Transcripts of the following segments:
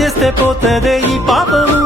చేస్తే పోతదే ఈ పాపము.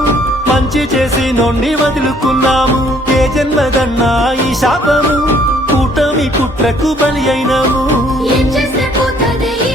మంచి చేసి నొండి వదులుకున్నాము. ఏ జన్మదన్నా ఈ శాపము. కూటమి కుట్రకు బలి అయినాము. ఏం చేస్తే పోతదే ఈ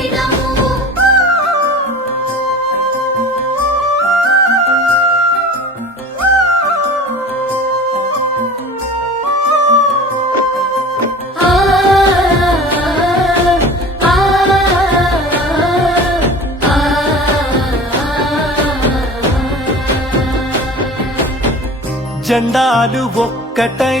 జెండాలు ఒక్కటై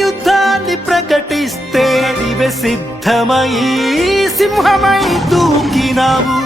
యుద్ధాన్ని ప్రకటిస్తే ఇవే సిద్ధమై సింహమై దూకినావు.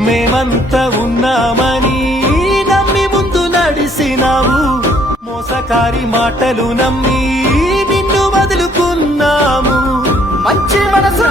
మేమంతా ఉన్నామని నమ్మి ముందు నడిసినావు. మోసకారి మాటలు నమ్మి నిన్ను వదులుకున్నాము. మంచి మనసు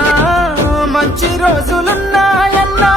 మంచి రోజులున్నాయన్నా.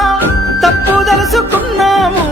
తప్పు తెలుసుకున్నాము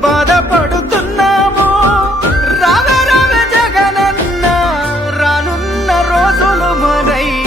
బాధపడుతున్నా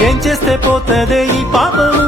ఏం చేస్తే పోతదే ఈ పాపము?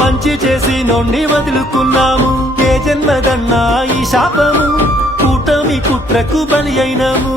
మంచి చేసి నొండి వదులుకున్నాము. ఏ జన్మదన్నా ఈ శాపము? కూటమి కుట్రకు బలి అయినాము.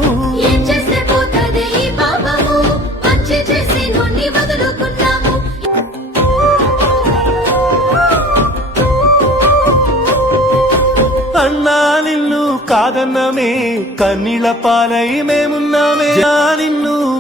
అన్నా నిన్ను కాదన్నమే కన్నీళ్ళ పాలై మేమున్నామే. నిన్ను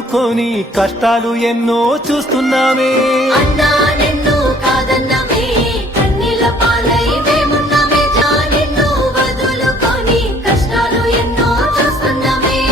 వదులుకొని కష్టాలు ఎన్నో చూస్తున్నామే. అన్నా నిన్ను కాదన్నమే కన్నీళ్ళ పాలై మేమున్నమే జా నిన్ను వదులుకొని కష్టాలు ఎన్నో చూస్తున్నామే.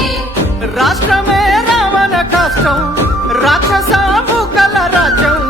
రాష్ట్రమే రావణ కష్టం రాక్షస మూకల రాజ్యం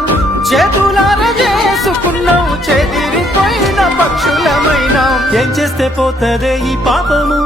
చేతులార చేసుకున్నాం చెదిరిపోయిన పక్షులమైన. ఏం చేస్తే పోతదే ఈ పాపము?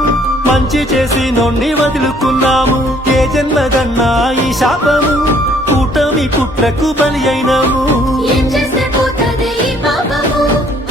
మంచి చేసి నొండి వదులుకున్నాము. ఏ జన్మదన్నా ఈ శాపము కూటమి కుట్రకు బలి అయినాము. ఏం చేస్తే పోతదే ఈ పాపము?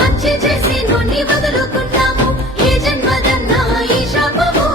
మంచి చేసి నొన్ని వదులుకున్నాము. ఏ జన్మదన్నా ఈ శాపము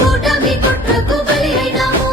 కూటమి కుట్రకు బలి అయినాము.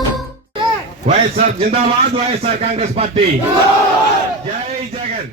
వైఎస్ఆర్ జిందాబాద్ వైఎస్ఆర్ కాంగ్రెస్ పార్టీ. జై జగన్.